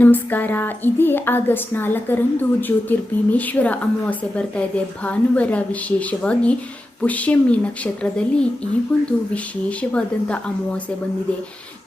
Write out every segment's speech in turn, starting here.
ನಮಸ್ಕಾರ. ಇದೇ ಆಗಸ್ಟ್ ನಾಲ್ಕರಂದು ಜ್ಯೋತಿರ್ಭೀಮೇಶ್ವರ ಅಮಾವಾಸ್ಯೆ ಬರ್ತಾ ಇದೆ. ಭಾನುವಾರ ವಿಶೇಷವಾಗಿ ಪುಷ್ಯಮಿ ನಕ್ಷತ್ರದಲ್ಲಿ ಈ ಒಂದು ವಿಶೇಷವಾದಂಥ ಅಮಾವಾಸ್ಯೆ ಬಂದಿದೆ.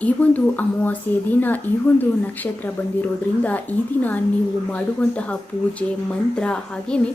ಈ ಒಂದು ಅಮಾವಾಸ್ಯೆಯ ದಿನ, ಈ ಒಂದು ನಕ್ಷತ್ರ ಬಂದಿರೋದ್ರಿಂದ ಈ ದಿನ ನೀವು ಮಾಡುವಂತಹ ಪೂಜೆ, ಮಂತ್ರ ಹಾಗೆಯೇ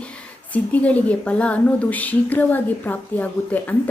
ಸಿದ್ಧಿಗಳಿಗೆ ಫಲ ಅನ್ನೋದು ಶೀಘ್ರವಾಗಿ ಪ್ರಾಪ್ತಿಯಾಗುತ್ತೆ ಅಂತ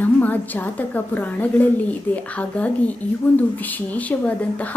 ನಮ್ಮ ಜಾತಕ ಪುರಾಣಗಳಲ್ಲಿ ಇದೆ. ಹಾಗಾಗಿ ಈ ಒಂದು ವಿಶೇಷವಾದಂತಹ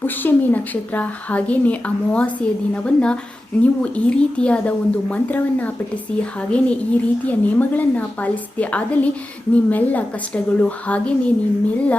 ಪುಷ್ಯಮಿ ನಕ್ಷತ್ರ ಹಾಗೆಯೇ ಅಮಾವಾಸ್ಯೆಯ ದಿನವನ್ನು ನೀವು ಈ ರೀತಿಯಾದ ಒಂದು ಮಂತ್ರವನ್ನು ಪಠಿಸಿ ಹಾಗೆಯೇ ಈ ರೀತಿಯ ನಿಯಮಗಳನ್ನು ಪಾಲಿಸಿದೆ ಆದಲ್ಲಿ ನಿಮ್ಮೆಲ್ಲ ಕಷ್ಟಗಳು ಹಾಗೆಯೇ ನಿಮ್ಮೆಲ್ಲ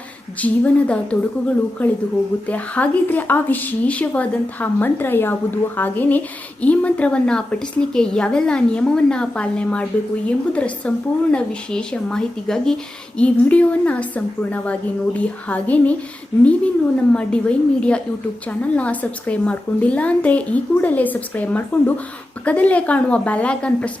ಜೀವನದ ತೊಡಕುಗಳು ಕಳೆದು ಹೋಗುತ್ತೆ. ಹಾಗಿದ್ರೆ ಆ ವಿಶೇಷವಾದಂತಹ ಮಂತ್ರ ಯಾವುದು? ಹಾಗೆಯೇ ಈ ಮಂತ್ರವನ್ನು ಪಠಿಸಲಿಕ್ಕೆ ಯಾವೆಲ್ಲ ನಿಯಮವನ್ನು ಪಾಲನೆ ಮಾಡಬೇಕು ಎಂಬುದರ ಸಂಪೂರ್ಣ ವಿಶೇಷ ಮಾಹಿತಿಗಾಗಿ ಈ ವಿಡಿಯೋವನ್ನು ಸಂಪೂರ್ಣವಾಗಿ ನೋಡಿ ಹಾಗೆಯೇ ನೀವಿನ್ನು ನಮ್ಮ ಡಿವೈನ್ ಮೀಡಿಯಾ ಯೂಟ್ಯೂಬ್ ಚಾನಲ್ನ ಸಬ್ಸ್ಕ್ರೈಬ್ ಮಾಡಿಕೊಂಡಿಲ್ಲ ಅಂದರೆ ಈ ಕೂಡಲೇ ಸಬ್ಸ್ಕ್ರೈಬ್ ಮಾಡಿಕೊಂಡು ಪಕ್ಕದಲ್ಲೇ ಕಾಣುವ ಬೆಲ್ಲೈಕನ್ ಪ್ರೆಸ್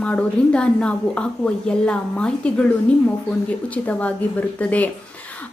ಮಾಡೋದ್ರಿಂದ ನಾವು ಹಾಕುವ ಎಲ್ಲ ಮಾಹಿತಿಗಳು ನಿಮ್ಮ ಫೋನ್ಗೆ ಉಚಿತವಾಗಿ ಬರುತ್ತದೆ.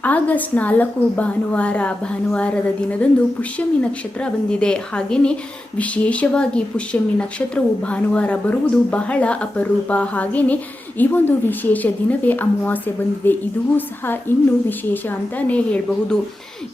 ಆಗಸ್ಟ್ ನಾಲ್ಕು ಭಾನುವಾರ, ಭಾನುವಾರದ ದಿನದಂದು ಪುಷ್ಯಮಿ ನಕ್ಷತ್ರ ಬಂದಿದೆ. ಹಾಗೆಯೇ ವಿಶೇಷವಾಗಿ ಪುಷ್ಯಮಿ ನಕ್ಷತ್ರವು ಭಾನುವಾರ ಬರುವುದು ಬಹಳ ಅಪರೂಪ. ಹಾಗೆಯೇ ಈ ಒಂದು ವಿಶೇಷ ದಿನವೇ ಅಮಾವಾಸ್ಯೆ ಬಂದಿದೆ. ಇದೂ ಸಹ ಇನ್ನೂ ವಿಶೇಷ ಅಂತಾನೆ ಹೇಳಬಹುದು.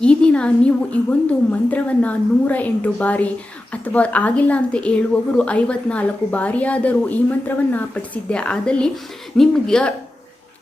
ಈ ದಿನ ನೀವು ಈ ಒಂದು ಮಂತ್ರವನ್ನು ನೂರ ಎಂಟು ಬಾರಿ ಅಥವಾ ಆಗಿಲ್ಲ ಅಂತ ಹೇಳುವವರು ಐವತ್ನಾಲ್ಕು ಬಾರಿಯಾದರೂ ಈ ಮಂತ್ರವನ್ನು ಪಠಿಸಿದ್ದೆ. ಆದಲ್ಲಿ ನಿಮಗೆ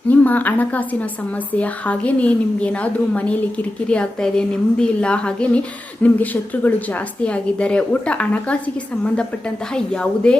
ನಿಮ್ಮ ಹಣಕಾಸಿನ ಸಮಸ್ಯೆ ಹಾಗೆಯೇ ನಿಮಗೇನಾದರೂ ಮನೆಯಲ್ಲಿ ಕಿರಿಕಿರಿ ಆಗ್ತಾ ಇದೆ, ನೆಮ್ಮದಿ ಇಲ್ಲ ಹಾಗೆಯೇ ನಿಮಗೆ ಶತ್ರುಗಳು ಜಾಸ್ತಿ ಆಗಿದ್ದಾರೆ, ಒಟ್ಟ ಹಣಕಾಸಿಗೆ ಸಂಬಂಧಪಟ್ಟಂತಹ ಯಾವುದೇ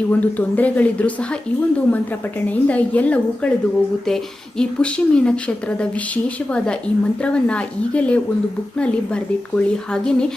ಈ ಒಂದು ತೊಂದರೆಗಳಿದ್ರೂ ಸಹ ಈ ಒಂದು ಮಂತ್ರ ಪಠಣೆಯಿಂದ ಎಲ್ಲವೂ ಕಳೆದು ಹೋಗುತ್ತೆ. ಈ ಪುಷ್ಯಮಿ ನಕ್ಷತ್ರದ ವಿಶೇಷವಾದ ಈ ಮಂತ್ರವನ್ನು ಈಗಲೇ ಒಂದು ಬುಕ್ನಲ್ಲಿ ಬರೆದಿಟ್ಕೊಳ್ಳಿ. ಹಾಗೆಯೇ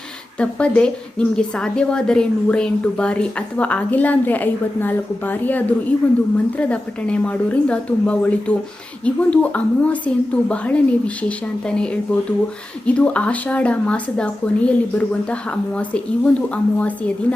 ತಪ್ಪದೆ ನಿಮಗೆ ಸಾಧ್ಯವಾದರೆ ನೂರ ಎಂಟು ಬಾರಿ ಅಥವಾ ಆಗಿಲ್ಲ ಅಂದರೆ ಐವತ್ನಾಲ್ಕು ಬಾರಿಯಾದರೂ ಈ ಒಂದು ಮಂತ್ರದ ಪಠಣೆ ಮಾಡೋರಿಂದ ತುಂಬ ಒಳಿತು. ಈ ಒಂದು ಅಮಾವಾಸ್ಯೆ ಅಂತೂ ಬಹಳನೇ ವಿಶೇಷ ಅಂತಲೇ ಹೇಳ್ಬೋದು. ಇದು ಆಷಾಢ ಮಾಸದ ಕೊನೆಯಲ್ಲಿ ಬರುವಂತಹ ಅಮಾವಾಸ್ಯೆ. ಈ ಒಂದು ಅಮಾವಾಸ್ಯೆಯ ದಿನ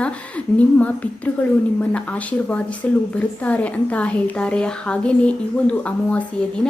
ನಿಮ್ಮ ಪಿತೃಗಳು ನಿಮ್ಮನ್ನು ಆಶೀರ್ವಾದಿಸಲು ಬರುತ್ತಾರೆ ಅಂತ ಹೇಳ್ತಾರೆ. ಹಾಗೆಯೇ ಈ ಒಂದು ಅಮಾವಾಸ್ಯೆಯ ದಿನ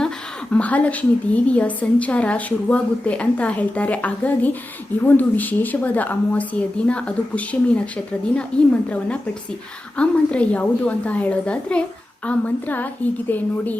ಮಹಾಲಕ್ಷ್ಮಿ ದೇವಿಯ ಸಂಚಾರ ಶುರುವಾಗುತ್ತೆ ಅಂತ ಹೇಳ್ತಾರೆ. ಹಾಗಾಗಿ ಈ ಒಂದು ವಿಶೇಷವಾದ ಅಮಾವಾಸ್ಯೆಯ ದಿನ, ಅದು ಪುಷ್ಯಮಿ ನಕ್ಷತ್ರ ದಿನ, ಈ ಮಂತ್ರವನ್ನು ಪಠಿಸಿ. ಆ ಮಂತ್ರ ಯಾವುದು ಅಂತ ಹೇಳೋದಾದರೆ, ಆ ಮಂತ್ರ ಹೀಗಿದೆ ನೋಡಿ.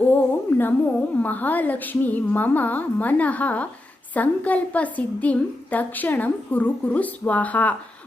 ಓಂ ನಮೋ ಮಹಾಲಕ್ಷ್ಮಿ ಮಮ ಮನಃ ಸಂಕಲ್ಪ ಸಿದ್ಧಿಂ ತಕ್ಷಣಂ ಕುರು ಕುರು ಸ್ವಾಹ.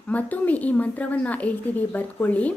ಮತ್ತೊಮ್ಮೆ ಈ ಮಂತ್ರವನ್ನು ಹೇಳ್ತೀವಿ ಬರ್ಕೊಳ್ಳಿ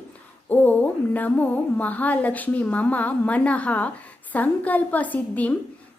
ಓಂ ನಮೋ ಮಹಾಲಕ್ಷ್ಮಿ ಮಮ ಮನಃ ಸಂಕಲ್ಪ ಸಿದ್ಧಿಂ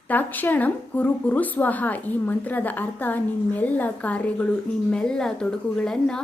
ತಕ್ಷಣಂ ಕುರು ಕುರು ಸ್ವಹ. ಈ ಮಂತ್ರದ ಅರ್ಥ ನಿಮ್ಮೆಲ್ಲ ಕಾರ್ಯಗಳು, ನಿಮ್ಮೆಲ್ಲ ತೊಡಕುಗಳನ್ನು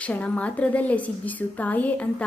ಕ್ಷಣ ಮಾತ್ರದಲ್ಲೇ ಸಿದ್ಧಿಸುತ್ತಾಯೇ ಅಂತ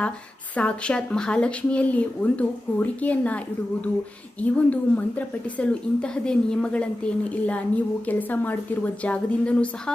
ಸಾಕ್ಷಾತ್ ಮಹಾಲಕ್ಷ್ಮಿಯಲ್ಲಿ ಒಂದು ಕೋರಿಕೆಯನ್ನು ಇಡುವುದು. ಈ ಒಂದು ಮಂತ್ರ ಪಠಿಸಲು ಇಂತಹದೇ ನಿಯಮಗಳಂತೇನೂ ಇಲ್ಲ. ನೀವು ಕೆಲಸ ಮಾಡುತ್ತಿರುವ ಜಾಗದಿಂದನೂ ಸಹ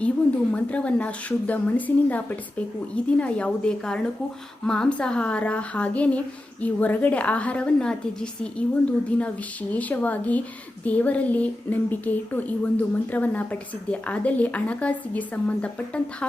ಈ ಒಂದು ಮಂತ್ರವನ್ನು ಶುದ್ಧ ಮನಸ್ಸಿನಿಂದ ಪಠಿಸಬೇಕು. ಈ ದಿನ ಯಾವುದೇ ಕಾರಣಕ್ಕೂ ಮಾಂಸಾಹಾರ ಹಾಗೇನೆ ಈ ಹೊರಗಡೆ ಆಹಾರವನ್ನು ತ್ಯಜಿಸಿ ಈ ಒಂದು ದಿನ ವಿಶೇಷವಾಗಿ ದೇವರಲ್ಲಿ ನಂಬಿಕೆ ಇಟ್ಟು ಈ ಒಂದು ಮಂತ್ರವನ್ನು ಪಠಿಸಿದ್ದೆ. ಆದಲ್ಲಿ ಹಣಕಾಸಿಗೆ ಸಂಬಂಧಪಟ್ಟಂತಹ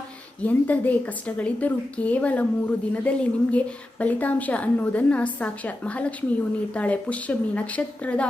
ಎಂಥದೇ ಕಷ್ಟಗಳಿದ್ದರೂ ಕೇವಲ ಮೂರು ದಿನದಲ್ಲಿ ನಿಮಗೆ ಫಲಿತಾಂಶ ಅನ್ನೋದನ್ನು ಸಾಕ್ಷಾತ್ ಮಹಾಲಕ್ಷ್ಮಿಯು ನೀಡ್ತಾಳೆ ಪುಷ್ಯಮಿ ನಕ್ಷತ್ರದ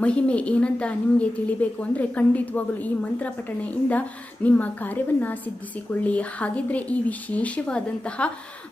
ಮಹಿಮೆ ಏನಂತ ನಿಮಗೆ ತಿಳಿಬೇಕು ಅಂದರೆ ಖಂಡಿತವಾಗಲೂ ಈ ಮಂತ್ರ ಪಠಣೆಯಿಂದ ನಿಮ್ಮ ಕಾರ್ಯವನ್ನು ಸಿದ್ಧಿಸಿಕೊಳ್ಳಿ. ಹಾಗಿದ್ರೆ ಈ ವಿಶೇಷವಾದಂತಹ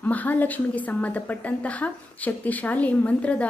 ಮಹಾಲಕ್ಷ್ಮಿಗೆ ಸಂಬಂಧಪಟ್ಟಂತಹ ಶಕ್ತಿಶಾಲಿ ಮಂತ್ರದ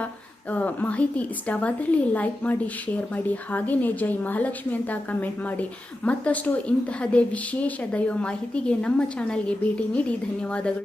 ಮಾಹಿತಿ ಇಷ್ಟವಾದಲ್ಲಿ ಲೈಕ್ ಮಾಡಿ ಶೇರ್ ಮಾಡಿ ಹಾಗೆಯೇ ಜೈ ಮಹಾಲಕ್ಷ್ಮಿ ಅಂತ ಕಮೆಂಟ್ ಮಾಡಿ. ಮತ್ತಷ್ಟು ಇಂತಹದೇ ವಿಶೇಷ ದೈವ ಮಾಹಿತಿಗೆ ನಮ್ಮ ಚಾನಲ್ಗೆ ಭೇಟಿ ನೀಡಿ. ಧನ್ಯವಾದಗಳು.